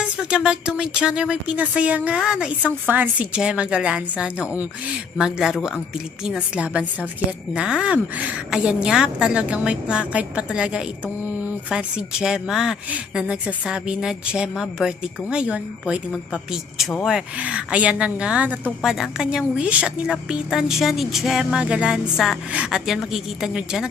guys! Welcome back to my channel. May pinasaya nga na isang fan si Gemma Galanza noong maglaro ang Pilipinas laban sa Vietnam. Ayan nga, talagang may placard pa talaga itong fan si Gemma na nagsasabi na Gemma, birthday ko ngayon, pwede magpa-picture. Ayan na nga, natupad ang kanyang wish at nilapitan siya ni Gemma Galanza. At yan makikita nyo dyan na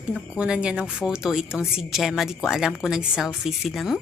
kinukunan niya ng photo itong si Gemma. Di ko alam kung nag-selfie silang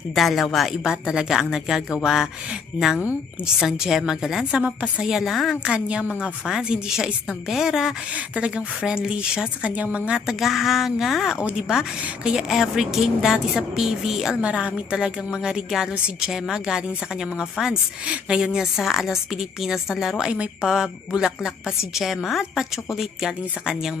dalawa. Iba talaga ang nagagawa ng isang Gemma Galanza. Mapasaya lang ang kanyang mga fans. Hindi siya isnambera. Talagang friendly siya sa kanyang mga tagahanga. O di ba? Kaya every game dati sa PVL, marami talagang mga regalo si Gemma galing sa kanyang mga fans. Ngayon nga sa Alas Pilipinas na laro ay may pabulaklak pa si Gemma at pa-chocolate galing sa kanyang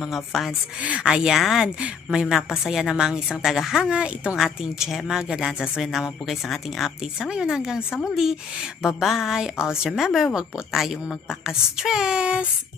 mga fans. Ayan, may mapasaya namang isang tagahanga itong ating Gemma Galanza. So yan naman po guys ang ating update sa ngayon hanggang sa muli. Bye-bye. Also remember, wag po tayong magpaka-stress.